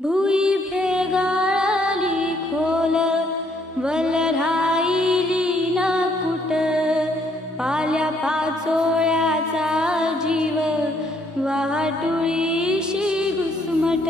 भुई भेगाळली खोल वलराईली न कुट पाल्या पाचोळ्याचा जीव वाटुळीशी घुसमट.